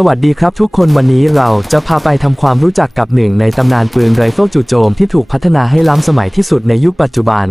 สวัสดีครับทุกคนวันนี้เราจะพาไปทำความรู้จักกับหนึ่งในตำนานปืนไรเฟิลจู่โจมที่ถูกพัฒนาให้ล้ำสมัยที่สุดในยุคปัจจุบัน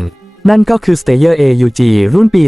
นั่นก็คือ Stayer AUG รุ่นปี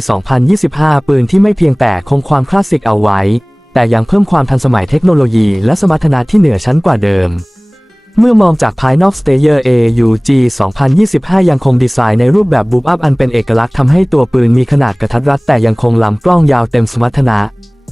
2025 ปืนที่ไม่เพียงแต่คงความคลาสสิกเอาไว้ แต่ยังเพิ่มความทันสมัยเทคโนโลยีและสมรรถนะที่เหนือชั้นกว่าเดิม เมื่อมองจากภายนอก Stayer AUG 2025 ยังคงดีไซน์ในรูปแบบบูปอัพอันเป็นเอกลักษณ์ทำให้ตัวปืนมีขนาดกระทัดรัดแต่ยังคงลำกล้องยาวเต็มสมรรถนะ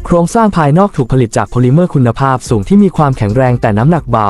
โครงสร้างภายนอกถูกผลิตจากโพลิเมอร์คุณภาพสูงที่มีความแข็งแรงแต่น้ำหนักเบา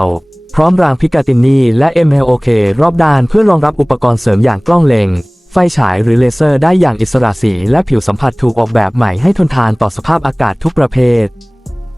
พร้อมรางพิกาตินีและ MLOK รอบด้านเพื่อรองรับอุปกรณ์เสริมอย่างกล้องเลงไฟฉายหรือเลเซอร์ได้อย่างอิสระสี และผิวสัมผัสถูกออกแบบใหม่ให้ทนทานต่อสภาพอากาศทุกประเภท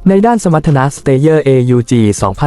ในด้านสมรรถนะ Stayer AUG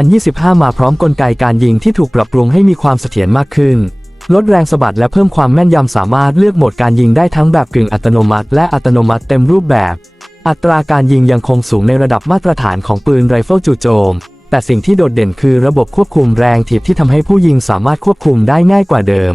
2025 มาพร้อมกลไกการยิงที่ถูกปรับปรุงให้มีความเสถียรมากขึ้น ลดแรงสะบัดและเพิ่มความแม่นยำสามารถเลือกโหมดการยิงได้ทั้งแบบกึ่งอัตโนมัติ และอัตโนมัติเต็มรูปแบบ อัตราการยิงยังคงสูงในระดับมาตรฐานของปืนไรเฟิลจู่โจม แต่สิ่งที่โดดเด่นคือระบบควบคุมแรงถีบที่ทำให้ผู้ยิงสามารถควบคุมได้ง่ายกว่าเดิม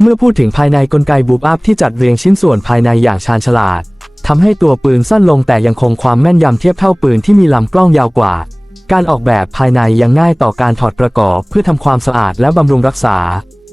เมื่อพูดถึงภายในกลไกบูปอัพที่จัดเรียงชิ้นส่วนภายในอย่างชาญฉลาดทำให้ตัวปืนสั้นลงแต่ยังคงความแม่นยำเทียบเท่าปืนที่มีลำกล้องยาวกว่า การออกแบบภายในยังง่ายต่อการถอดประกอบเพื่อทำความสะอาดและบำรุงรักษา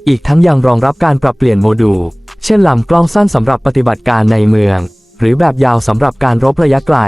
อีกทั้งยังรองรับการปรับเปลี่ยนโมดูล เช่นลำกล้องสั้นสำหรับปฏิบัติการในเมือง หรือแบบยาวสำหรับการรบระยะไกล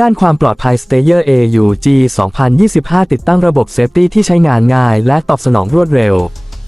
ด้านความปลอดภัย Stayer AUG 2025 ติดตั้งระบบเซฟตี้ที่ใช้งานง่าย และตอบสนองรวดเร็ว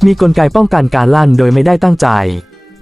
มีกลไกป้องกันการลั่นโดยไม่ได้ตั้งใจ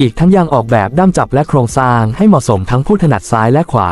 อีกทั้งยังออกแบบด้ามจับและโครงสร้างให้เหมาะสมทั้งผู้ถนัดซ้ายและขวา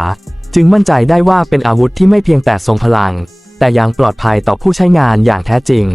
จึงมั่นใจได้ว่าเป็นอาวุธที่ไม่เพียงแต่ทรงพลัง แต่ยังปลอดภัยต่อผู้ใช้งานอย่างแท้จริง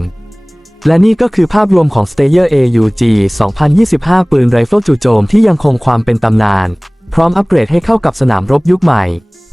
และนี่ก็คือภาพรวมของ Stayer AUG 2025 ปืนไรเฟิลจู่โจมที่ยังคงความเป็นตำนาน พร้อมอัปเกรดให้เข้ากับสนามรบยุคใหม่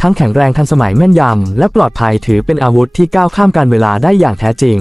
ทั้งแข็งแรงทันสมัยแม่นยำ และปลอดภัยถือเป็นอาวุธที่ก้าวข้ามการเวลาได้อย่างแท้จริง